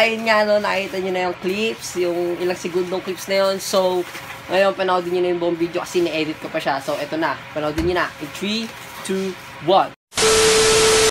Ayun nga, no, nakita nyo na yung clips, yung ilang segundong clips na yun. So, ngayon, panoodin nyo na yung buong video kasi ni-edit ko pa siya. So, eto na, panoodin nyo na. In 3, 2, 1.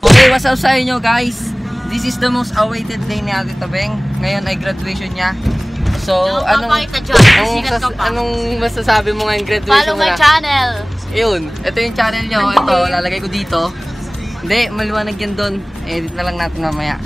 Okay, what's up sa inyo, guys? This is the most awaited day ni Ate Tabeng. Ngayon ay graduation niya. So, anong, dyan. anong, sas- pa. anong masasabi mo ngayong graduation Follow mo my na? channel. Yun, ito yung channel nyo. Ito, lalagay ko dito. Hindi, maliwanag yan doon. Edit na lang natin mamaya.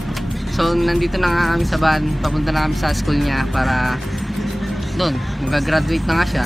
So, nandito na nga kami sa van. Papunta na kami sa school niya para doon. Mag-graduate na nga siya.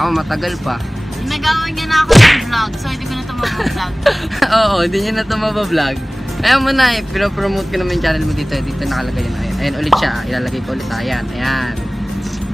Ako matagal pa. Nagawa niya na ako ng vlog, so hindi ko na ito mag-vlog. Oo, hindi niya na ito mabablog. Ayan mo na eh, pinopromote ko naman yung channel mo dito. Dito nakalagay yun. Ayan, ayan ulit siya. Ilalagay ko ulit. Ayan, ayan.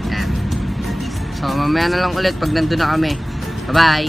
Ayan. So, mamaya na lang ulit pag nandun na kami. Bye-bye!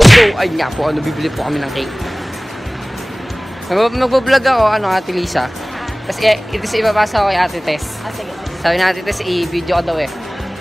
So, ayun nga po. Ano, bibili po kami ng cake. Mag- Magbablog ako, ano, Ate Lisa. Kasi eh, ito sa ipapasa ko kay Ate Tess. Ah, sige. Sabi na Ate Tess, i-video ko daw eh.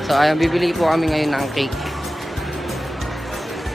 So, ayun, bibili po kami ngayon ng cake.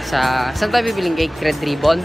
Sa, saan tayo bibiling cake? Red Ribbon?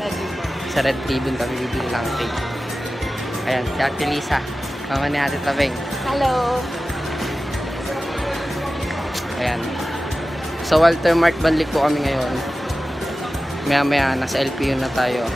Sa Red Ribbon kami bibili ng cake. Ayan, si Ate Lisa. Mama ni Ate Tabeng. Hello. Ayan. Sa Walter Mark Banlik po kami ngayon. Maya maya, nasa LPU na tayo.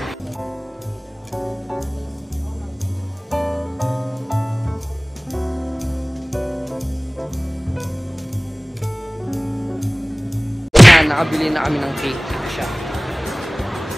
Nakabili na kami ng cake. Siya.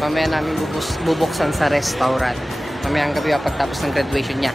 Mamaya namin bubus, bubuksan sa restaurant. Mamaya ang gabi pagtapos ng graduation niya.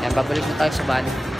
Ayan, babalik na tayo sa van.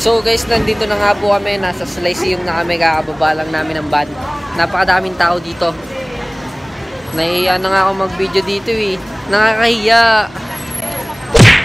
So guys, nandito na nga po kami. Nasa Slyceum na kami. Kakababa lang namin ng van. Napakadaming tao dito. Nahiya na nga ako mag-video dito eh. Nakakahiya.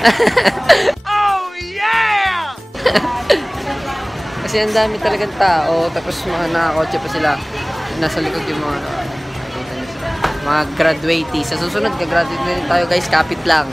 oh yeah! Kasi ang dami talagang tao. Tapos mga nakakotse pa sila. Nasa likod yung mga mga graduatees. Sa susunod, gagraduate na rin tayo guys. Kapit lang.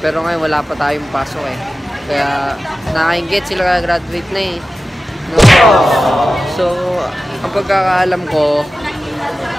Pero ngayon wala pa tayong pasok eh. Kaya nakakaingit sila graduate na eh. No? So, ang pagkakaalam ko,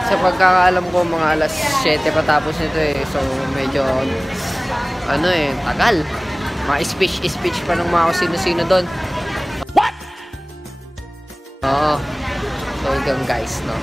sa pagkakaalam ko mga alas 7 patapos nito eh. So, medyo ano eh, tagal. Mga speech-speech pa ng mga sino-sino doon. What? Oo. So, yun guys, no?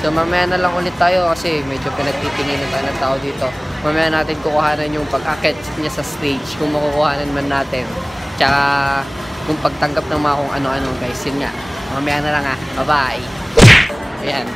So, mamaya na lang ulit tayo kasi medyo pinagtitingin na tayo ng tao dito. Mamaya natin kukuhanan yung pag-akit niya sa stage kung makukuhanan man natin. Tsaka, kung pagtanggap ng mga kung ano-ano guys, yun nga. Mamaya na lang ha. Bye-bye. Ayan.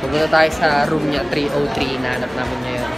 Pupunta tayo sa room niya, 303. Nahanap namin ngayon.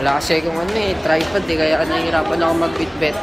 Wala kasi kung ano eh, tripod eh, kaya nahihirapan ako mag-bitbit.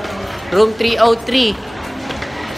Room 303.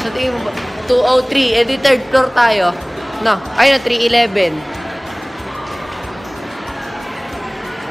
Sa tingin mo ba? 203, eh di third floor tayo. No, ayun na, 311.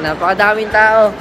Napakadaming tao.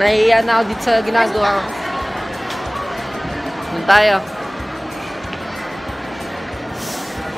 Nahihiya na ako dito sa ginagawa ko. Doon tayo.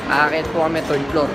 Akit po kami third floor.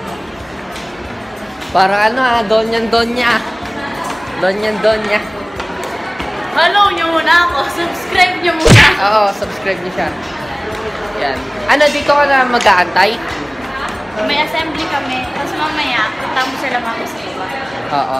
Parang ano ah, donyan donya. Donyan donya. Follow niyo muna ako. Subscribe niyo muna. Oo, subscribe niyo siya. Yan. Ano, dito ka na mag-aantay? May assembly kami. Tapos mamaya, punta mo sila mga iba. Oo.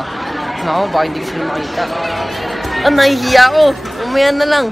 Naku, baka hindi ko sila makita. Ah, nahihiya ako. Umaya na lang.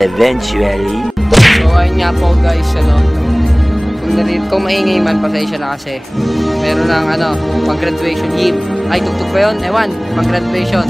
Eventually. So, ayun nga po guys, ano. Kung, narin, kung maingay man, pasensya na kasi. Meron ng ano, pang-graduation hymn. Ay, tugtog pa yun? Ewan, pang-graduation.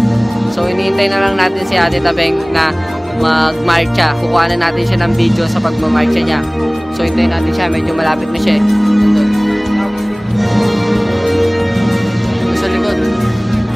So, iniintay na lang natin si Ate Tabeng na mag-marcha. Kukuha na natin siya ng video sa pagmamarcha niya. So, hintayin natin siya. Medyo malapit na siya. eh.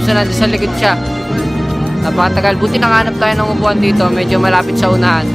Sa, nandun sa likod siya. Napakatagal. Buti nakahanap tayo ng upuan dito. Medyo malapit sa unahan.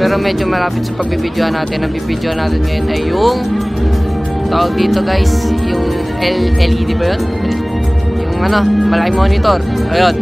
Pero medyo malapit sa pagbibidyohan natin. Ang bibidyohan natin ngayon ay yung tawag dito guys, yung L LED ba yun? Yung ano, malaking monitor. Ayun.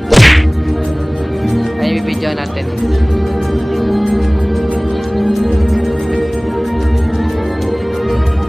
Ay, bibidyohan natin.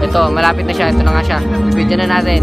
Ito, malapit na siya. Ito na nga siya. Bibidyo na natin.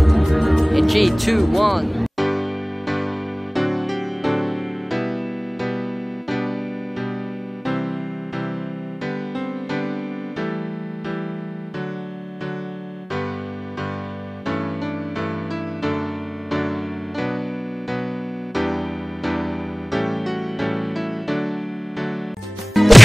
In 3, 2, 1.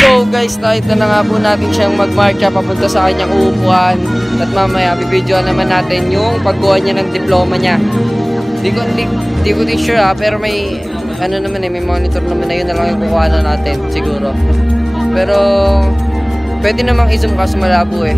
So guys, nakita na nga po natin siyang magmarcha papunta sa kanyang uupuan. At mamaya, bibidyoan naman natin yung pagkuha niya ng diploma niya. Di ko, di, di ko din sure ha, pero may, ano naman eh, may monitor naman na yun na lang yung kukuha na natin, siguro. Pero, pwede namang i-zoom kaso malabo eh.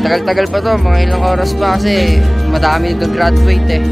Tagal-tagal pa to, mga ilang oras pa kasi madami doon graduate eh.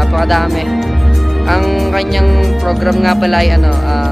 Napakadami. Ang kanyang program nga pala ay ano, um,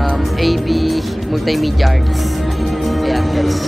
AB Multimedia Arts. Ayan guys.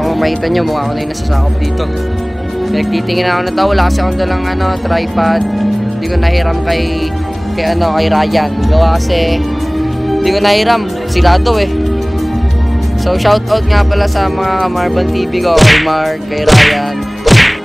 Oh, makita nyo, mukha ko na yung nasasakop dito. Pinagtitingin ako na to, wala kasi akong dalang ano, tripod. Hindi ko nahiram kay, kay ano, kay Ryan. Gawa kasi, hindi ko nahiram, silado eh. So, shoutout nga pala sa mga Marban TV ko, kay Mark, kay Ryan,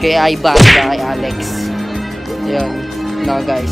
kay Ivan, kay Alex. Yun, no guys.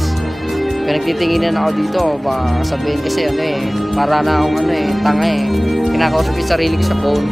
Pinagtitinginan ako dito, baka sabihin kasi ano eh, para na akong ano eh, tanga eh. Kinakausap yung sarili ko sa phone.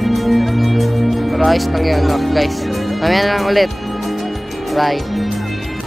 Pero ayos lang yun, no, guys. Mamaya na lang ulit. Right.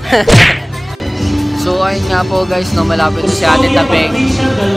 so, ayun nga po guys, no, malapit na si Ate Tapeng.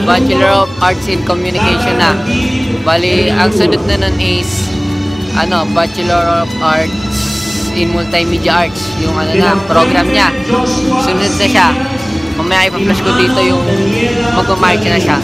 Bachelor of Arts in Communication na. Bali, ang sunod na nun is, ano, Bachelor of Arts in Multimedia Arts. Yung ano na, program niya. Sunod na siya. Mamaya ipa-flash ko dito yung mag-march na siya.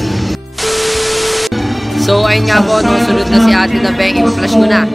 So, ayun nga po, no, sunod na si Ate Tapeng, ipa-flash ko na.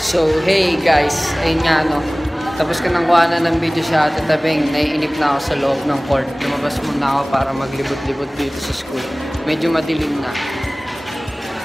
So, hey guys, ayun nga no. Tapos ka nang kuha ng video siya at tabing, naiinip na ako sa loob ng court. Lumabas muna ako para maglibot-libot dito sa school. Medyo madilim na.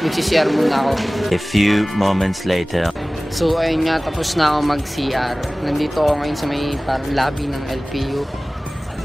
Magsishare muna ako. A few moments later. So, ayun nga, tapos na ako mag-CR. Nandito ako ngayon sa may parang lobby ng LPU.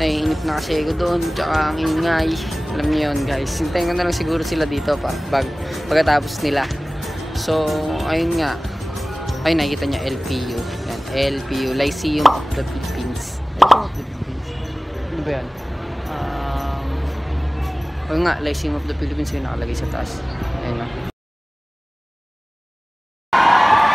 Naiinip na kasi ako doon, tsaka ang ingay. Alam niyo yun, guys. Hintayin ko na lang siguro sila dito pa, pag, pagkatapos nila. So, ayun nga. Ay, nakikita niya LPU. LPU, Lyceum of the Philippines. Lyceum of the Philippines. Ano ba yan? Um, o nga, Lyceum of the Philippines yung nakalagay sa taas. Ayun na.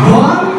One,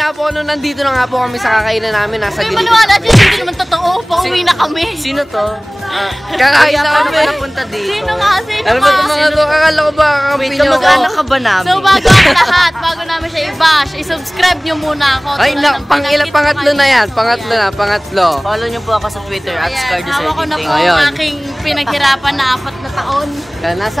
nga po, no, nandito na nga po kami sa kakainan namin. Nasa May gilid. maniwala dyan, hindi naman totoo. Pauwi na kami. Sino to? Ah, kakain na kami napunta dito. Sino nga? Sino Ano ba itong mga to? Akala ko ba kakampi niyo ako? ka ba namin? So bago ang lahat, bago namin siya i-bash, i-subscribe nyo muna ako. Ay, na, ng pang ilang, pangatlo na yan. Pangatlo na, pangatlo. Follow niyo po ako sa Twitter at Ayan, Scar hawak ko na po Ayun. ang aking pinaghirapan na apat na taon. Kaya nasa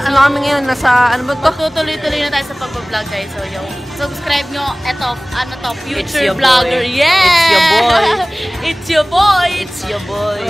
ano kami ngayon? Nasa, ano ba to? Magtutuloy-tuloy na tayo sa pag-vlog guys. So, yung subscribe nyo, eto, ano to, It's future your vlogger. boy. Yeah! It's your boy. It's your boy. It's your boy.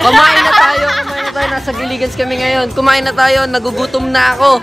Kumain na tayo, kumain na tayo. Nasa Giligans kami ngayon. Kumain na tayo, nagugutom na ako.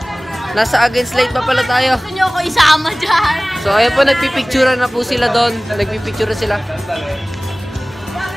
Nasa against light pa pala tayo. Gusto nyo ako isama dyan. So ayun po, nagpipicture na po sila doon. Nagpipicture sila.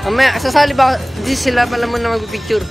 Mamaya, sasali ba? Di sila pala muna magpipicture.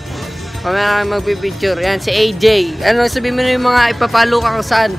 Mamaya na magpipicture. Yan, si AJ. Ano, sabihin mo na yung mga ipapalo ka kung saan.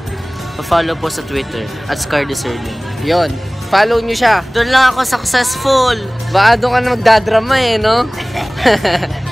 Pa-follow po sa Twitter at Scar Discerning. Yon. Follow nyo siya. Doon lang ako successful. Baka doon ka na magdadrama eh, no?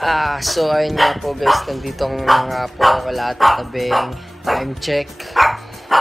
Ah, so ayun nga po guys, nandito nga nga po ako lahat tabing time check.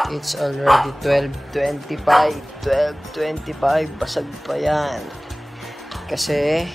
It's already 12.25. 12.25. Basag pa yan. Kasi,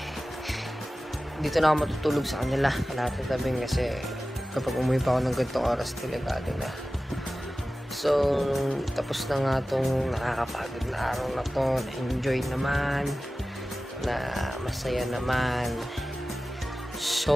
dito na ako matutulog sa kanila. Lahat tabing kasi kapag umuwi pa ako ng ganitong oras, delikado na. So, tapos na nga tong nakakapagod na araw na to, enjoy naman, na masaya naman. So,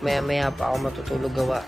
maya maya pa ako matutulog gawa.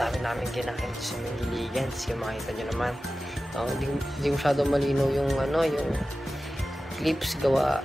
Dami namin kinain sa Manggiligan. Kasi makita nyo naman. Oh, hindi, hindi masyado malinaw yung ano, yung clips gawa.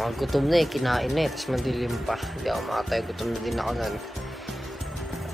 Mga gutom na eh, kinain na eh, tapos madilim pa. Hindi ako makatayo, gutom na din ako nun.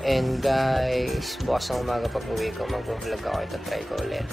And guys, bukas ng umaga pag uwi ko, mag-vlog ako, ito try ko ulit.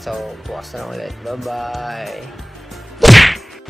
So, bukas na lang ulit. Bye-bye!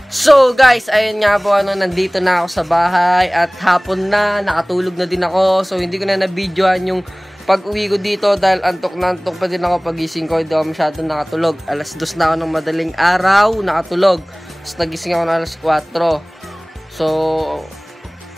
So guys, ayun nga po ano, nandito na ako sa bahay at hapon na, nakatulog na din ako. So hindi ko na na-videoan yung pag-uwi ko dito dahil antok na antok pa din ako pagising ko, hindi ako masyado nakatulog. Alas dos na ako ng madaling araw, nakatulog. Tapos nagising ako na alas 4. So,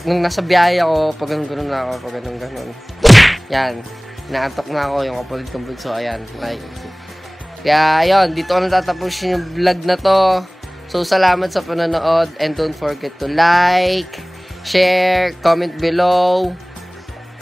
nung nasa biyahe ako, pag ganun na ako, pag ganun ganun. Yan, naantok na ako, yung kapatid kong bunso, ayan. Like, kaya, ayun, dito ko natatapusin yung vlog na to. So, salamat sa panonood and don't forget to like, share, comment below,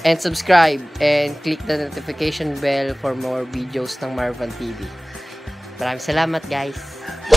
and subscribe. And click the notification bell for more videos ng Marvan TV. Maraming salamat, guys!